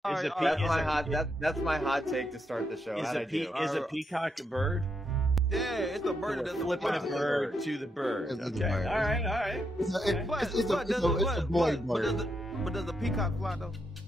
Is Alright, a pe- That's is my a- hot. That, that's my hot take to start the show. Is How'd I a, pe- is a peacock a bird? Yeah, it's a bird. We're That's flipping a bird to the bird. It's a Okay. bird. All right. All right. It's a, it, But, it's, it's but, it's does, a, a, it's a but, boy but, but, does bird. but does the peacock fly though? I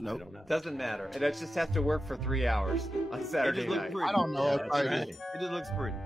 Nope. Doesn't matter. It just has to work for three hours on Saturday it just looks night. pretty. I don't know. Yeah, if right. It just looks pretty.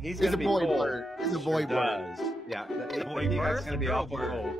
He's It's gonna a be boy cold. bird. It's a boy Sure bird. does. Yeah, the, It's the boy peacock's bird, gonna be awful cold.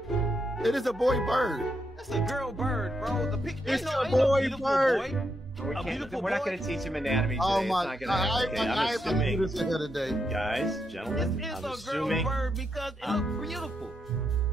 It is a boy bird. That's a girl bird, bro. The peacock. It's ain't no, a ain't no boy beautiful bird. Boy. We a can't, we're not going to teach him anatomy today. Oh it's my not god! going to I, happen. Okay, I, I'm I, I, assuming- do this ahead of day. Guys, It's, gentlemen, it's I'm a girl bird because it I'm- looks beautiful.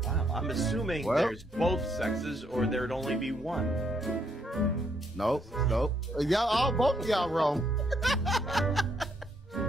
Wow, I'm assuming Well- there's both sexes, or there'd only be one. Nope, nope. Y'all, all both of y'all wrong.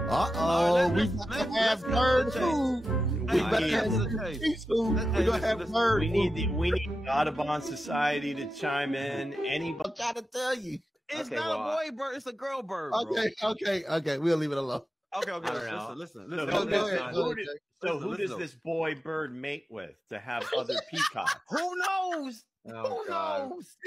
Uh oh, All right, we let's- about let's- to let's have cut to bird food. Hey, We about to need- have the chase. peace food. Let- We hey, gonna have listen. We need the, we need Audubon Society to chime in. Anybody? I'm trying to tell you. It's Okay, not well, a boy bird. It's a girl bird, bro. Okay, okay, okay. We'll leave it alone. Okay, okay. I. Listen, listen, So listen. Who, go does, ahead, not- go who ahead, do- so Listen, who listen, does this boy bird mate with to have other peacocks? Who knows? Oh, Who God. knows?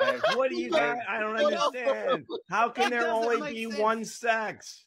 I- What do you guys? I don't understand. How can there only be sense. one sex?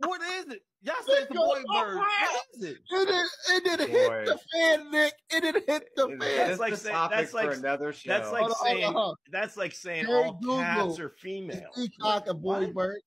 What is it? Y'all said it's a boy bird. What is it? It didn't, it didn't hit the fan, Nick. It didn't hit the That's fan. That's like the topic that's like- for another show. That's like Hold on, on, saying on. that's like saying Hey, all Google. cats are female. peacock a boy What? bird?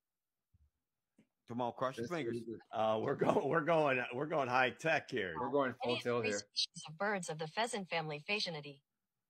Come on, cross your fingers. Uh, we're going, we're going, we're going high tech here. We're going full Any tilt here. species of birds of the pheasant family Phasianidae.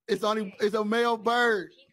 It's only it's a male bird, Peacock.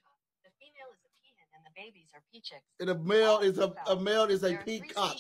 The female is a peahen and the babies are peachicks. and a male is a a male is a There peacock.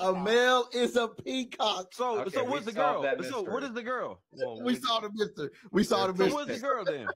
A male is a peacock. So, Okay, so we what's the girl? that So what mystery. is the girl? Well, We saw the mister. We saw the So mister. what's the girl then?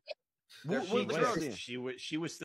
There What, she the girl then? She was, she was.